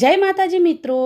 જય માતાજી મિત્રો.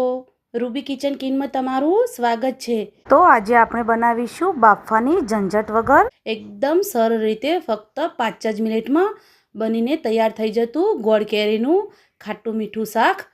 રૂબી કિચન કિનમાં તમારું સ્વાગત છે. તો આજે આપણે બનાવીશું બાફાની ઝંઝટ વગર. એકદમ સરળ રીતે ફક્ત પાંચ જ મિનિટમાં બનીને તૈયાર થઈ જતું ગોળ કેરીનું ખાટું મીઠું શાક.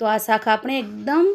તો આ શાક આપણે એકદમ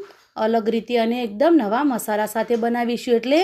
અલગ રીતે અને એકદમ નવા મસાલા સાથે બનાવીશું. એટલે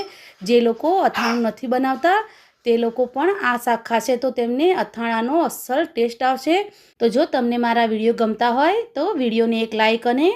જે લોકો અથાણું નથી બનાવતા તે લોકો પણ આ શાક ખાશે તો તેમને અથાણાનો અસલ ટેસ્ટ આવશે. તો જો તમને મારા વીડિયો ગમતા હોય તો વિડીયોને એક લાઇક અને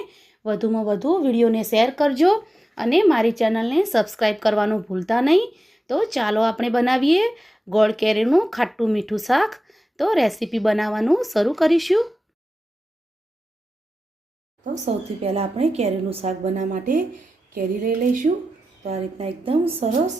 વધુમાં વધુ વિડીયોને શેર કરજો અને મારી ચેનલને સબસ્ક્રાઈબ કરવાનું ભૂલતા નહીં. તો ચાલો આપણે બનાવીએ ગોળ કેરીનું ખાટું મીઠું શાક. તો રેસીપી બનાવવાનું શરૂ કરીશું. તો સૌથી પહેલાં આપણે કેરીનું શાક બનાવવા માટે કેરી લઈ લઈશું. તો આ રીતના એકદમ સરસ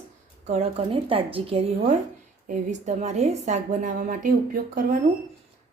કડક અને તાજી કેરી હોય એવી જ તમારે શાક બનાવવા માટે ઉપયોગ કરવાનું.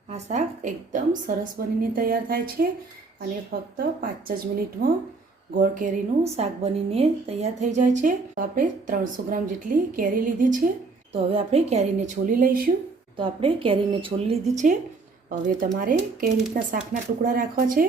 આ શાક એકદમ સરસ બનીને તૈયાર થાય છે અને ફક્ત પાંચ જ મિનિટમાં ગોળ કેરીનું શાક બનીને તૈયાર થઈ જાય છે. તો આપણે ત્રણસો ગ્રામ જેટલી કેરી લીધી છે. તો હવે આપણે કેરીને છોલી લઈશું. તો આપણે કેરીને છોલી લીધી છે. હવે તમારે કઈ રીતના શાકના ટુકડા રાખવા છે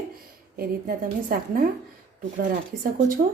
એ રીતના તમે શાકના ટુકડા રાખી શકો છો.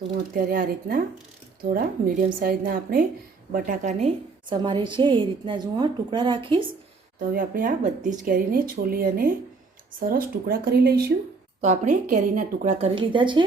તો હું અત્યારે આ રીતના થોડા મીડિયમ સાઇઝના આપણે બટાકાને સમારે છે, એ રીતના જ આ ટુકડા રાખીશ. તો હવે આપણે આ બધી જ કેરીને છોલી અને સરસ ટુકડા કરી લઈશું. તો આપણે કેરીના ટુકડા કરી લીધા છે.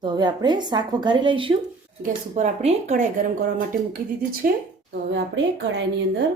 તો હવે આપણે શાક વઘારી લઈશું. ગેસ ઉપર આપણે કઢાઈ ગરમ કરવા માટે મૂકી દીધી છે. તો હવે આપણે કઢાઈની અંદર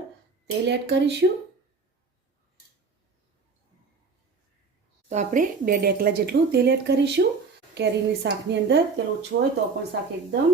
તેલ એડ કરીશું. તો આપણે બે ડેકલા જેટલું તેલ એડ કરીશું. કેરીની શાકની અંદર તેલ ઓછું હોય તો પણ શાક એકદમ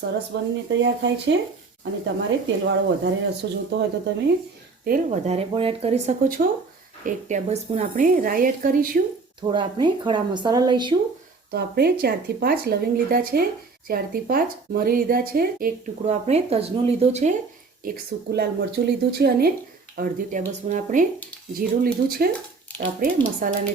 સરસ બનીને તૈયાર થાય છે. અને તમારે તેલવાળો વધારે રસો જોતો હોય તો તમે તેલ વધારે પણ એડ કરી શકો છો. એક ટેબલ આપણે રાઈ એડ કરીશું. થોડા આપણે ખડા મસાલા લઈશું. તો આપણે ચારથી પાંચ લવિંગ લીધા છે. ચારથી પાંચ મરી લીધા છે. એક ટુકડો આપણે તજનો લીધો છે. એક સૂકું લાલ મરચું લીધું છે અને અડધી ટેબલ આપણે જીરું લીધું છે. તો આપણે મસાલાને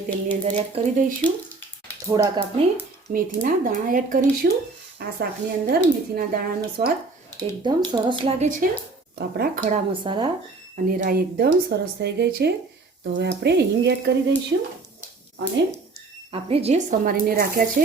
તેલની અંદર એડ કરી દઈશું. થોડાક આપણે મેથીના દાણા એડ કરીશું. આ શાકની અંદર મેથીના દાણાનો સ્વાદ એકદમ સરસ લાગે છે. આપણા ખડા મસાલા અને રાઈ એકદમ સરસ થઈ ગઈ છે. તો હવે આપણે હિંગ એડ કરી દઈશું અને આપણે જે સમારીને રાખ્યા છે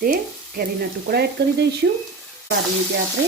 તે કેરીના ટુકડા એડ કરી દઈશું. સારી રીતે આપણે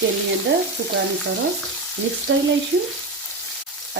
તેલની અંદર ટુકડાને સરસ મિક્સ કરી લઈશું.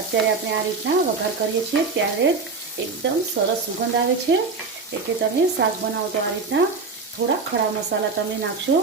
અત્યારે આપણે આ રીતના વઘાર કરીએ છીએ ત્યારે એકદમ સરસ સુગંધ આવે છે. એટલે તમે શાક બનાવો તો આ રીતના થોડા ખડા મસાલા તમે નાખશો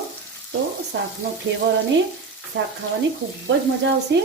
તો શાકનો ફ્લેવર અને શાક ખાવાની ખૂબ જ મજા આવશે.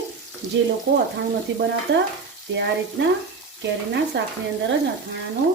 જે લોકો અથાણું નથી બનાવતા તે આ રીતના કેરીના શાકની અંદર જ અથાણાનો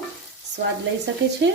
સ્વાદ લઈ શકે છે.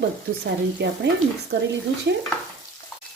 બધું સારી રીતે આપણે મિક્સ કરી લીધું છે.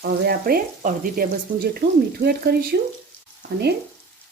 હવે આપણે અડધી ટેબલ સ્પૂન જેટલું મીઠું એડ કરીશું અને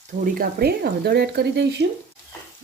થોડીક આપણે હળદર એડ કરી દઈશું.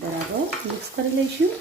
બરાબર મિક્સ કરી લઈશું.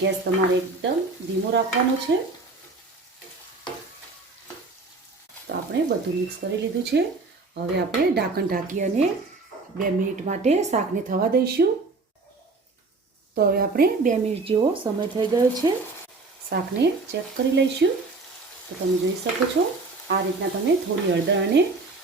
ગેસ તમારે એકદમ ધીમો રાખવાનો છે. તો આપણે બધું મિક્સ કરી લીધું છે. હવે આપણે ઢાંકણ ઢાંકી અને બે મિનિટ માટે શાકને થવા દઈશું. તો હવે આપણે બે મિનિટ જેવો સમય થઈ ગયો છે. શાકને ચેક કરી લઈશું. તો તમે જોઈ શકો છો, આ રીતના તમે થોડી હળદર અને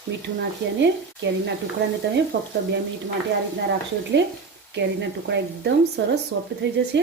મીઠું નાખી અને કેરીના ટુકડાને તમે ફક્ત બે મિનિટ માટે આ રીતના રાખશો એટલે કેરીના ટુકડા એકદમ સરસ સોફ્ટ થઈ જશે.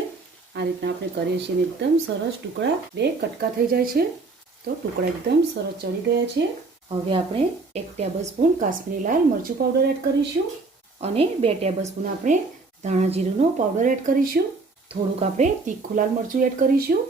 આ રીતના આપણે કરીએ છીએ એકદમ સરસ ટુકડા બે કટકા થઈ જાય છે. તો ટુકડા એકદમ સરસ ચડી ગયા છે. હવે આપણે એક ટેબલ સ્પૂન કાશ્મીરી લાલ મરચું પાવડર એડ કરીશું અને બે ટેબલ સ્પૂન આપણે ધાણા જીરુંનો પાવડર એડ કરીશું. થોડુંક આપણે તીખું લાલ મરચું એડ કરીશું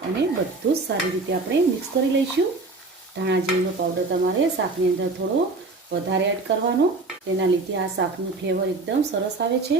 અને બધું સારી રીતે આપણે મિક્સ કરી લઈશું. ધાણા જીરુંનો પાવડર તમારે શાકની અંદર થોડો વધારે એડ કરવાનો. તેના લીધે આ શાકનું ફ્લેવર એકદમ સરસ આવે છે.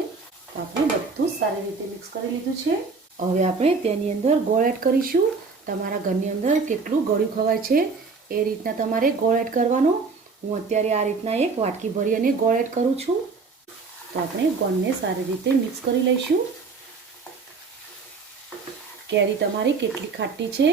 તો આપણે બધું સારી રીતે મિક્સ કરી લીધું છે. હવે આપણે તેની અંદર ગોળ એડ કરીશું. તમારા ઘરની અંદર કેટલું ગળ્યું ખવાય છે એ રીતના તમારે ગોળ એડ કરવાનો. હું અત્યારે આ રીતના એક વાટકી ભરી અને ગોળ એડ કરું છું. તો આપણે ગોળને સારી રીતે મિક્સ કરી લઈશું. કેરી તમારી કેટલી ખાટી છે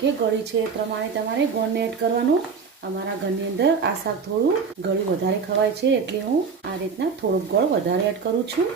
કે ગળી છે એ પ્રમાણે તમારે ગોળને એડ કરવાનું. અમારા ઘરની અંદર આ શાક થોડું ગળ્યું વધારે ખવાય છે એટલે હું આ રીતના થોડુંક ગોળ વધારે એડ કરું છું.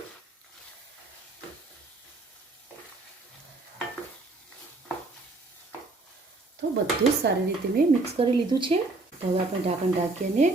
તો બધું સારી રીતે મેં મિક્સ કરી લીધું છે. હવે આપણે ઢાંકણ ઢાંકી અને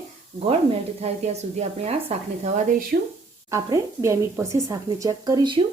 ગોળ મેલ્ટ થાય ત્યાં સુધી આપણે આ શાકને થવા દઈશું. આપણે બે મિનિટ પછી શાકને ચેક કરીશું.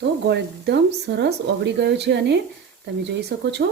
તો ગોળ એકદમ સરસ ઓગળી ગયો છે અને તમે જોઈ શકો છો,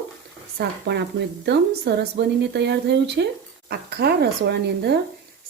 શાક પણ આપણું એકદમ સરસ બનીને તૈયાર થયું છે. આખા રસોડાની અંદર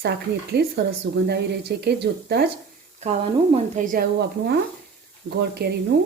શાકની એટલી સરસ સુગંધ આવી રહી છે કે જોતાં જ ખાવાનું મન થઈ જાય એવું આપણું આ ગોળ કેરીનું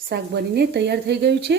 શાક બનીને તૈયાર થઈ ગયું છે.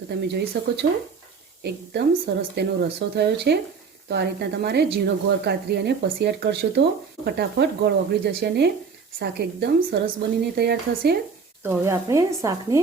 તો તમે જોઈ શકો છો એકદમ સરસ તેનો રસો થયો છે. તો આ રીતના તમારે ઝીણો ગોળ કાતરી અને પછી કરશો તો ફટાફટ ગોળ ઓગળી જશે અને શાક એકદમ સરસ બનીને તૈયાર થશે. તો હવે આપણે શાકને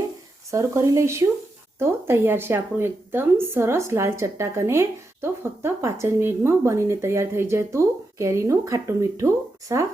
સર્વ કરી લઈશું. તો તૈયાર છે આપણું એકદમ સરસ લાલ ચટ્ટાક અને તો ફક્ત પાંચ મિનિટમાં બનીને તૈયાર થઈ જતું કેરીનું ખાટું મીઠું શાક.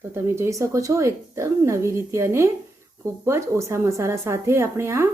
તો તમે જોઈ શકો છો એકદમ નવી રીતે અને ખૂબ જ ઓછા મસાલા સાથે આપણે આ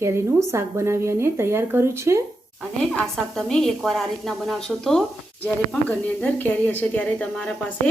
કેરીનું શાક બનાવી અને તૈયાર કર્યું છે. અને આ શાક તમે એકવાર આ રીતના બનાવશો તો જ્યારે પણ ઘરની અંદર કેરી હશે ત્યારે તમારા પાસે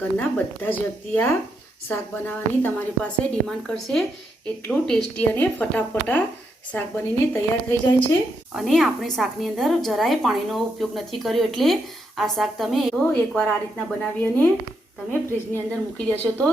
ઘરના બધા જ વ્યક્તિ આ શાક બનાવવાની તમારી પાસે ડિમાન્ડ કરશે. એટલું ટેસ્ટી અને ફટાફટા શાક બનીને તૈયાર થઈ જાય છે. અને આપણે શાકની અંદર જરાય પાણીનો ઉપયોગ નથી કર્યો એટલે આ શાક તમે એકવાર આ રીતના બનાવી અને તમે ફ્રીજની અંદર મૂકી દેશો તો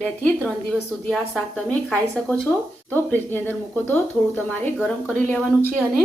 બેથી ત્રણ દિવસ સુધી આ શાક તમે ખાઈ શકો છો. તો ફ્રીજની અંદર મૂકો તો થોડું તમારે ગરમ કરી લેવાનું છે અને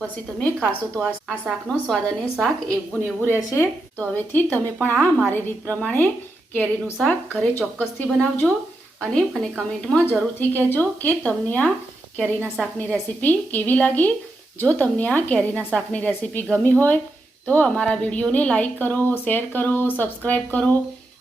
પછી તમે ખાશો તો આ શાકનો સ્વાદ અને શાક એવું ને એવું રહેશે. તો હવેથી તમે પણ આ મારી રીત પ્રમાણે કેરીનું શાક ઘરે ચોક્કસથી બનાવજો અને મને કમેન્ટમાં જરૂરથી કહેજો કે તમને આ કેરીના શાકની રેસીપી કેવી લાગી. જો તમને આ કેરીના શાકની રેસીપી ગમી હોય તો અમારા વિડીયોને લાઈક કરો, શેર કરો, સબસ્ક્રાઈબ કરો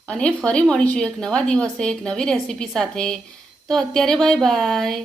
અને ફરી મળીશું એક નવા દિવસે એક નવી રેસીપી સાથે. તો અત્યારે બાય બાય.